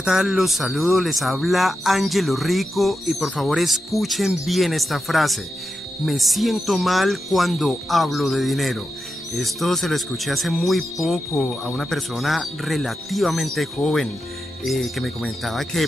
¿qué tal? Los saludo, les habla Angelo Rico y por favor escuchen bien esta frase. Me siento mal cuando hablo de dinero. Esto se lo escuché hace muy poco a una persona relativamente joven eh, que me comentaba que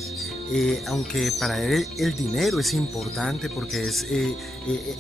eh, aunque para él el dinero es importante porque es eh,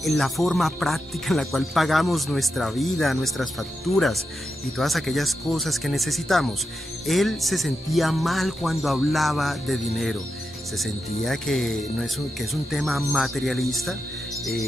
la forma práctica en la cual pagamos nuestra vida, nuestras facturas y todas aquellas cosas que necesitamos, él se sentía mal cuando hablaba de dinero. Se sentía que, no es, un, que es un tema materialista,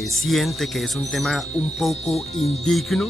siente que es un tema un poco indigno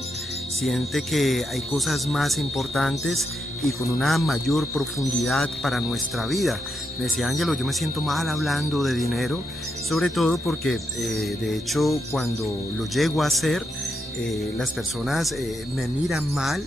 siente que hay cosas más importantes y con una mayor profundidad para nuestra vida. Me decía Ángelo, yo me siento mal hablando de dinero, sobre todo porque eh, de hecho cuando lo llego a hacer, eh, las personas eh, me miran mal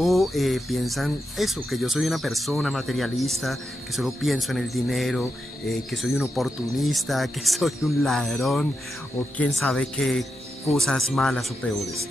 o piensan eso, que yo soy una persona materialista, que solo pienso en el dinero, que soy un oportunista, que soy un ladrón o quién sabe qué cosas malas o peores.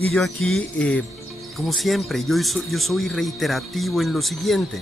Y yo aquí, eh, como siempre, yo, soy reiterativo en lo siguiente.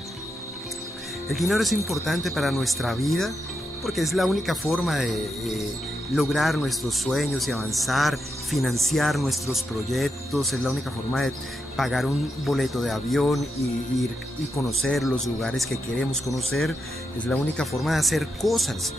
El dinero es importante para nuestra vida porque es la única forma de eh, lograr nuestros sueños y avanzar, financiar nuestros proyectos, es la única forma de pagar un boleto de avión y ir y conocer los lugares que queremos conocer, es la única forma de hacer cosas.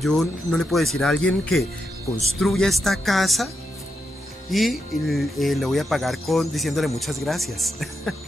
Yo no le puedo decir a alguien que construya esta casa y eh, le voy a pagar con diciéndole muchas gracias.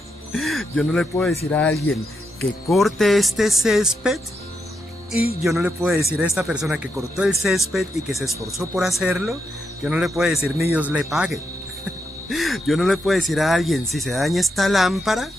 yo no le puedo decir a alguien que corte este césped y yo no le puedo decir a esta persona que cortó el césped y que se esforzó por hacerlo, yo no le puedo decir ni Dios le pague. yo no le puedo decir a alguien si se daña esta lámpara,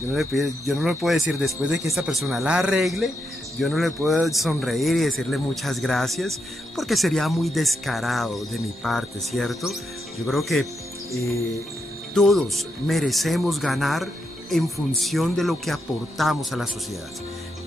yo no, le, yo no le puedo decir después de que esta persona la arregle, yo no le puedo sonreír y decirle muchas gracias porque sería muy descarado de mi parte, ¿cierto? Yo creo que eh, todos merecemos ganar en función de lo que aportamos a la sociedad.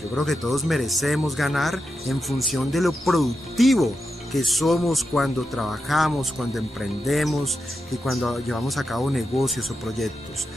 Yo creo que todos merecemos ganar en función de lo productivo que somos cuando trabajamos, cuando emprendemos y cuando llevamos a cabo negocios o proyectos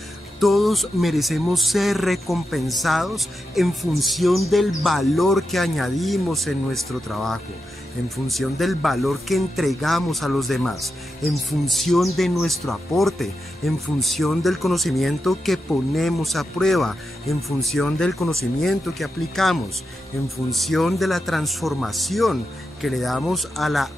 todos merecemos ser recompensados en función del valor que añadimos en nuestro trabajo, en función del valor que entregamos a los demás, en función de nuestro aporte, en función del conocimiento que ponemos a prueba, en función del conocimiento que aplicamos, en función de la transformación que le damos a la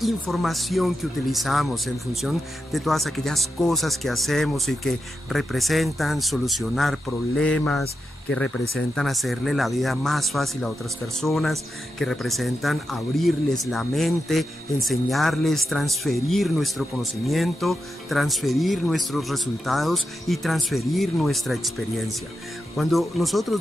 información que utilizamos en función de todas aquellas cosas que hacemos y que representan solucionar problemas, que representan hacerle la vida más fácil a otras personas, que representan abrirles la mente, enseñarles, transferir nuestro conocimiento, transferir nuestros resultados y transferir nuestra experiencia. Cuando nosotros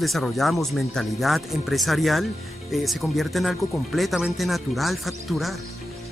desarrollamos mentalidad empresarial, eh, se convierte en algo completamente natural facturar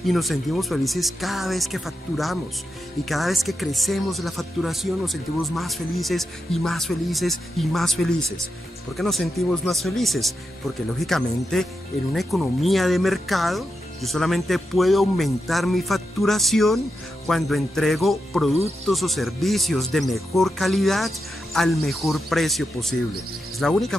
y nos sentimos felices cada vez que facturamos y cada vez que crecemos la facturación nos sentimos más felices y más felices y más felices. ¿Por qué nos sentimos más felices? Porque lógicamente en una economía de mercado yo solamente puedo aumentar mi facturación cuando entrego productos o servicios de mejor calidad al mejor precio posible. Es la única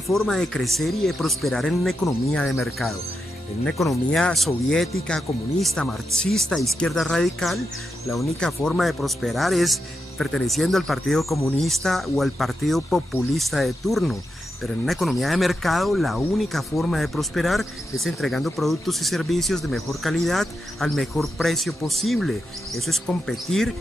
forma de crecer y de prosperar en una economía de mercado. En una economía soviética, comunista, marxista, izquierda radical, la única forma de prosperar es perteneciendo al Partido Comunista o al Partido Populista de turno pero en una economía de mercado la única forma de prosperar es entregando productos y servicios de mejor calidad al mejor precio posible. Eso es competir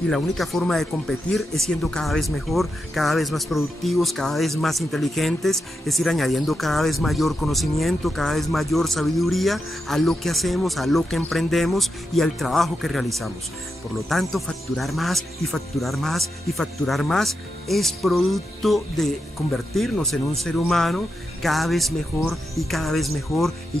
y la única forma de competir es siendo cada vez mejor, cada vez más productivos, cada vez más inteligentes, es ir añadiendo cada vez mayor conocimiento, cada vez mayor sabiduría a lo que hacemos, a lo que emprendemos y al trabajo que realizamos. Por lo tanto, facturar más y facturar más y facturar más es producto de convertirnos en un ser humano cada vez mejor y cada vez mejor y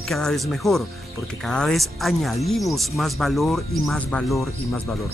cada vez mejor, porque cada vez añadimos más valor y más valor y más valor.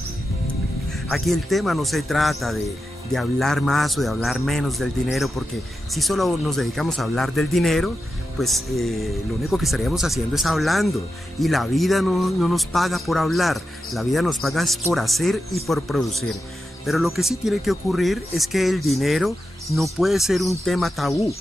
Aquí el tema no se trata de, hablar más o de hablar menos del dinero, porque si solo nos dedicamos a hablar del dinero, pues eh, lo único que estaríamos haciendo es hablando. Y la vida no, no nos paga por hablar, la vida nos paga por hacer y por producir. Pero lo que sí tiene que ocurrir es que el dinero no puede ser un tema tabú.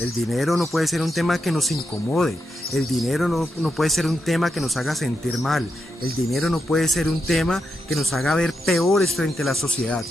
El dinero no puede ser un tema que nos incomode. El dinero no, no, puede ser un tema que nos haga sentir mal. El dinero no puede ser un tema que nos haga ver peores frente a la sociedad.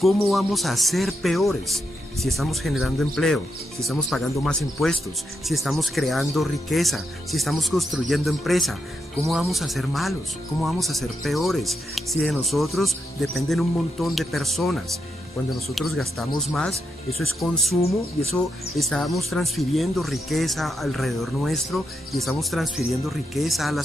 ¿Cómo vamos a ser peores? si estamos generando empleo, si estamos pagando más impuestos, si estamos creando riqueza, si estamos construyendo empresa, ¿cómo vamos a ser malos? ¿Cómo vamos a ser peores? Si de nosotros dependen un montón de personas. Cuando nosotros gastamos más, eso es consumo y eso estamos transfiriendo riqueza alrededor nuestro y estamos transfiriendo riqueza a la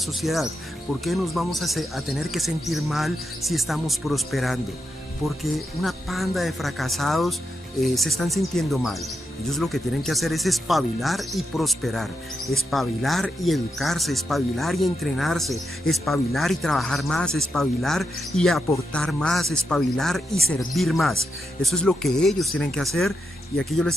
sociedad. ¿Por qué nos vamos a, a tener que sentir mal si estamos prosperando? Porque una panda de fracasados eh, se están sintiendo mal. Ellos lo que tienen que hacer es espabilar y prosperar, espabilar y educarse, espabilar y entrenarse, espabilar y trabajar más, espabilar y aportar más, espabilar y servir más. Eso es lo que ellos tienen que hacer y aquí yo les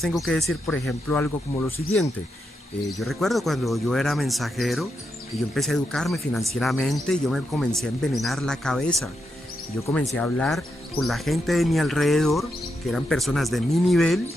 tengo que decir, por ejemplo, algo como lo siguiente. Eh, yo recuerdo cuando yo era mensajero y yo empecé a educarme financieramente y yo me comencé a envenenar la cabeza. Yo comencé a hablar con la gente de mi alrededor eran personas de mi nivel,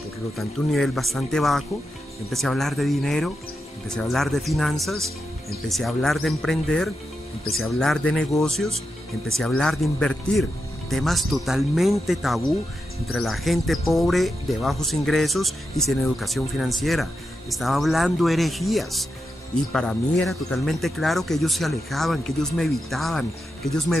por lo tanto un nivel bastante bajo. Empecé a hablar de dinero, empecé a hablar de finanzas, empecé a hablar de emprender, empecé a hablar de negocios, empecé a hablar de invertir. Temas totalmente tabú entre la gente pobre, de bajos ingresos y sin educación financiera. Estaba hablando herejías. Y para mí era totalmente claro que ellos se alejaban, que ellos me evitaban, que ellos me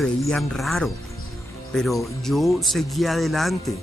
veían raro. Pero yo seguía adelante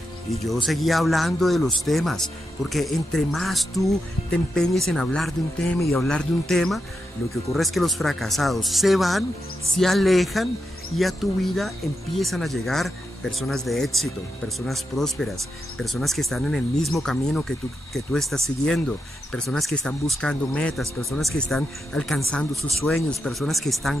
y yo seguía hablando de los temas, porque entre más tú te empeñes en hablar de un tema y hablar de un tema, lo que ocurre es que los fracasados se van, se alejan y a tu vida empiezan a llegar personas de éxito, personas prósperas, personas que están en el mismo camino que tú, que tú estás siguiendo, personas que están buscando metas, personas que están alcanzando sus sueños, personas que están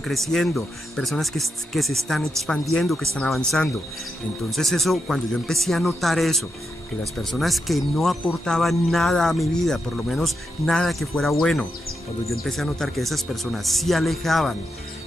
creciendo, personas que, que se están expandiendo, que están avanzando. Entonces eso, cuando yo empecé a notar eso, que las personas que no aportaban nada a mi vida, por lo menos nada que fuera bueno, cuando yo empecé a notar que esas personas sí alejaban,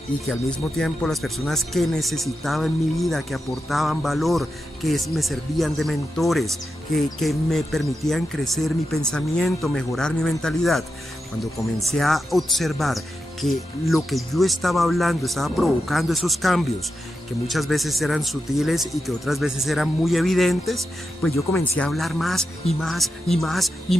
y que al mismo tiempo las personas que necesitaban mi vida, que aportaban valor, que me servían de mentores, que, que me permitían crecer mi pensamiento, mejorar mi mentalidad, cuando comencé a observar que lo que yo estaba hablando estaba provocando esos cambios que muchas veces eran sutiles y que otras veces eran muy evidentes, pues yo comencé a hablar más y más y más y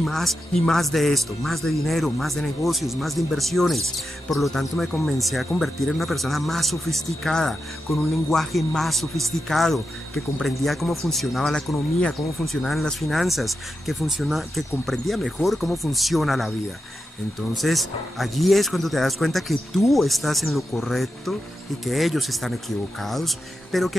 más y más de esto, más de dinero, más de negocios, más de inversiones. Por lo tanto me comencé a convertir en una persona más sofisticada, con un lenguaje más sofisticado, que comprendía cómo funcionaba la economía, cómo funcionaban las finanzas, que, funciona, que comprendía mejor cómo funciona la vida. Entonces allí es cuando te das cuenta que tú estás en lo correcto y que ellos están equivocados, pero que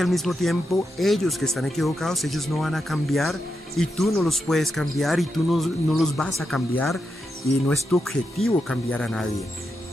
al mismo tiempo ellos que están equivocados, ellos no van a cambiar y tú no los puedes cambiar y tú no, no los vas a cambiar y no es tu objetivo cambiar a nadie.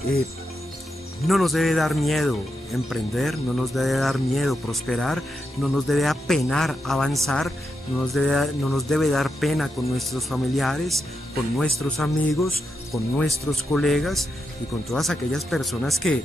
Eh, no nos debe dar miedo emprender, no nos debe dar miedo prosperar, no nos debe apenar avanzar, no nos debe, no nos debe dar pena con nuestros familiares, con nuestros amigos, con nuestros colegas y con todas aquellas personas que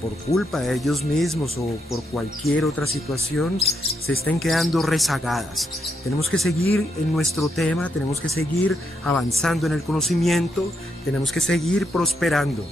por culpa de ellos mismos o por cualquier otra situación se estén quedando rezagadas. Tenemos que seguir en nuestro tema, tenemos que seguir avanzando en el conocimiento, tenemos que seguir prosperando.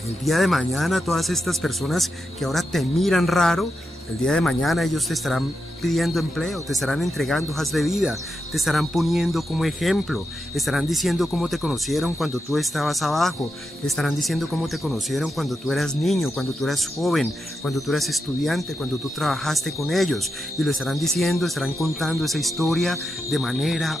El día de mañana todas estas personas que ahora te miran raro, el día de mañana ellos te estarán pidiendo empleo, te estarán entregando hojas de vida, te estarán poniendo como ejemplo, estarán diciendo cómo te conocieron cuando tú estabas abajo, estarán diciendo cómo te conocieron cuando tú eras niño, cuando tú eras joven, cuando tú eras estudiante, cuando tú trabajaste con ellos. Y lo estarán diciendo, estarán contando esa historia de manera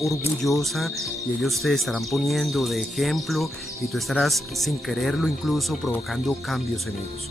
orgullosa y ellos te estarán poniendo de ejemplo y tú estarás sin quererlo incluso provocando cambios en ellos.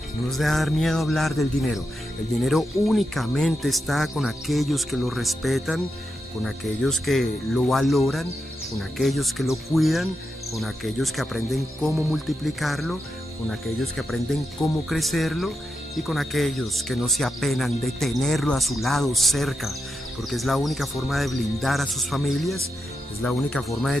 No nos debe dar miedo hablar del dinero. El dinero únicamente está con aquellos que lo respetan, con aquellos que lo valoran, con aquellos que lo cuidan, con aquellos que aprenden cómo multiplicarlo, con aquellos que aprenden cómo crecerlo y con aquellos que no se apenan de tenerlo a su lado cerca, porque es la única forma de blindar a sus familias, es la única forma de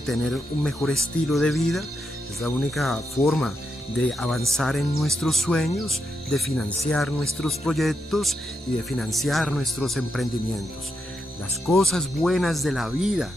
tener un mejor estilo de vida, es la única forma de avanzar en nuestros sueños, de financiar nuestros proyectos y de financiar nuestros emprendimientos. Las cosas buenas de la vida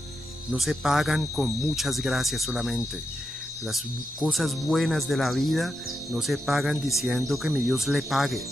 no se pagan con muchas gracias solamente. Las cosas buenas de la vida no se pagan diciendo que mi Dios le pague.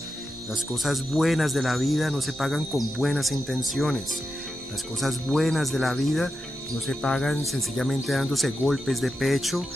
Las cosas buenas de la vida no se pagan con buenas intenciones. Las cosas buenas de la vida no se pagan sencillamente dándose golpes de pecho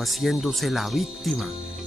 haciéndose la víctima.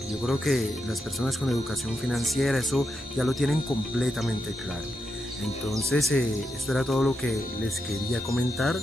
Yo creo que las personas con educación financiera eso ya lo tienen completamente claro. Entonces, eh, esto era todo lo que les quería comentar.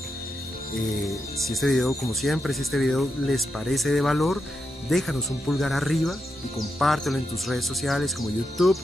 Eh, si este video, como siempre, si este video les parece de valor, déjanos un pulgar arriba y compártelo en tus redes sociales como YouTube,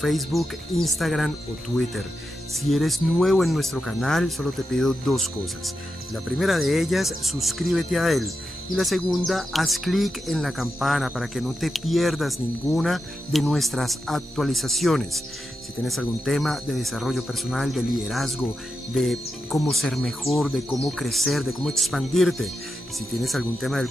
Facebook, Instagram o Twitter. Si eres nuevo en nuestro canal, solo te pido dos cosas. La primera de ellas, suscríbete a él. Y la segunda, haz clic en la campana para que no te pierdas ninguna de nuestras actualizaciones. Si tienes algún tema de desarrollo personal, de liderazgo, de cómo ser mejor, de cómo crecer, de cómo expandirte, si tienes algún tema del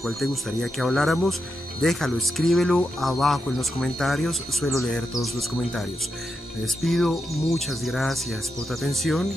cual te gustaría que habláramos, déjalo, escríbelo abajo en los comentarios. Suelo leer todos los comentarios. Me despido, muchas gracias por tu atención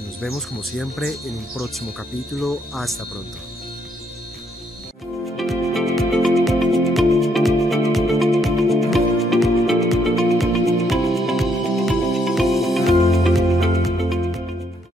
y nos vemos como siempre en un próximo capítulo. Hasta pronto.